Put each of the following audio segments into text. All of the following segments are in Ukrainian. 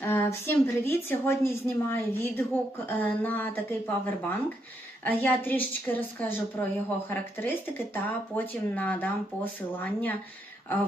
Е, Всім привіт! Сьогодні знімаю відгук е, на такий павербанк. Е, Я трішечки розкажу про його характеристики та потім надам посилання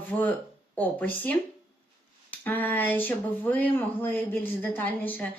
в описі, щоб ви могли більш детальніше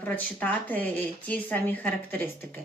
прочитати ті самі характеристики.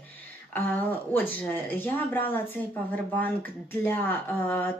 Отже, я брала цей павербанк для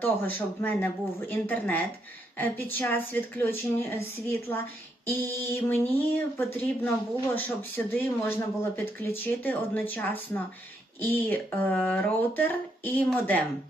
того, щоб в мене був інтернет під час відключень світла. І мені потрібно було, щоб сюди можна було підключити одночасно і е, роутер, і модем.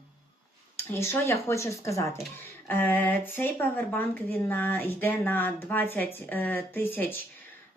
І що я хочу сказати? Е, цей павербанк він на, йде на 20 е, тисяч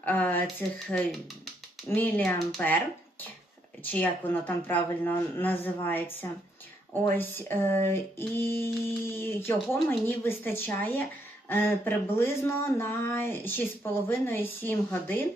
е, цих е, міліампер, чи як воно там правильно називається. Ось, е, і його мені вистачає приблизно на 6,5-7 годин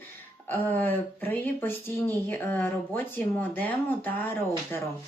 е, при постійній е, роботі модему та роутеру.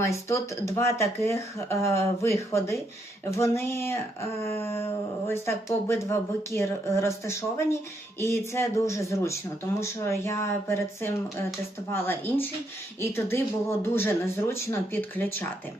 Ось тут два таких е, виходи. Вони е, ось так по обидва боки розташовані, і це дуже зручно, тому що я перед цим е, тестувала інший, і туди було дуже незручно підключати.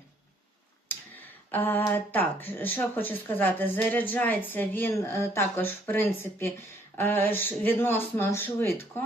Так, що хочу сказати, заряджається він е, також, в принципі, е, відносно швидко.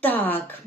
Так,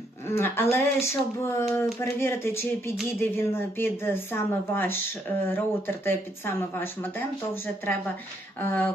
але щоб е, перевірити, чи підійде він під саме ваш роутер та під саме ваш модем, то вже треба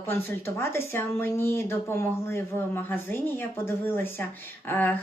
консультуватися. Мені допомогли в магазині. Я подивилася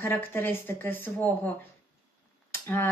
характеристики свого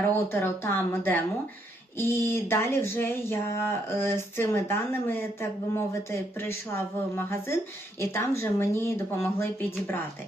роутера та модему. І далі вже я е, з цими даними, так би мовити, прийшла в магазин, і там вже мені допомогли підібрати.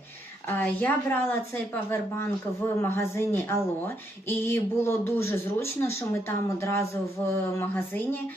Е, Я брала цей павербанк в магазині Ало, і було дуже зручно, що ми там одразу в магазині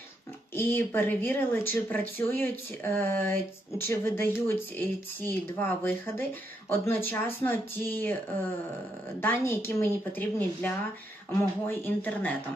і перевірили, чи працюють, е, чи видають ці два виходи одночасно ті дані, які мені потрібні для мого інтернету.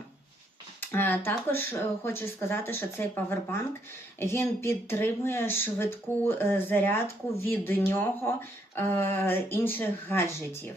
Е, Також е, хочу сказати, що цей павербанк він підтримує швидку е, зарядку від нього інших гаджетів.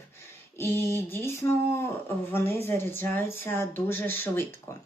І дійсно вони заряджаються дуже швидко.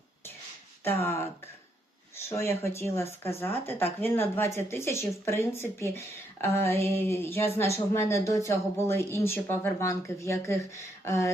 Так, що я хотіла сказати? Так, він на 20 тисяч, і в принципі, я знаю, що в мене до цього були інші павербанки, в яких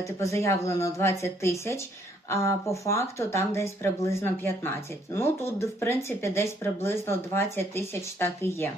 типу заявлено 20 тисяч. А по факту там десь приблизно 15. Ну тут, в принципі, десь приблизно 20 тисяч так і є.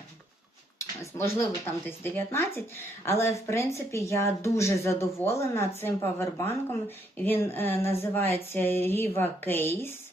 Можливо, там десь 19, але в принципі я дуже задоволена цим павербанком. Він е, називається Riva Case.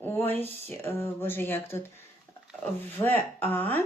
Ось, е, боже, як тут VA.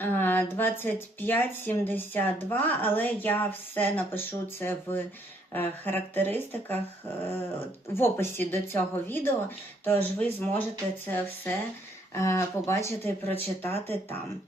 Е, 2572, але я все напишу це в е, характеристиках е, в описі до цього відео, тож ви зможете це все е, побачити і прочитати там.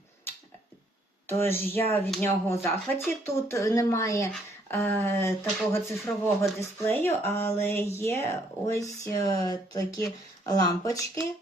Тож я від нього у захваті. Тут немає е, такого цифрового дисплею, але є ось е, такі лампочки.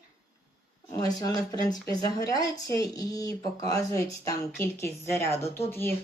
Ось вони, в принципі, загоряються і показують там кількість заряду. Тут їх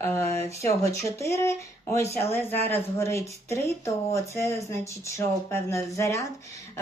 е, всього 4, ось, але зараз горить 3, то це значить, що певний заряд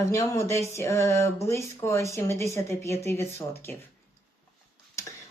в ньому десь е, близько 75%.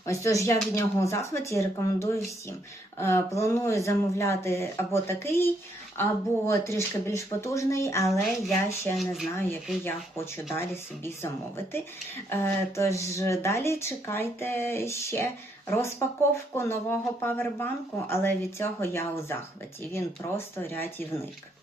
Ось тож я від нього у захваті рекомендую всім. Е, планую замовляти або такий, або трішки більш потужний, але я ще не знаю, який я хочу далі собі замовити. Е, тож далі чекайте ще розпаковку нового павербанку, але від цього я у захваті. Він просто рятівник.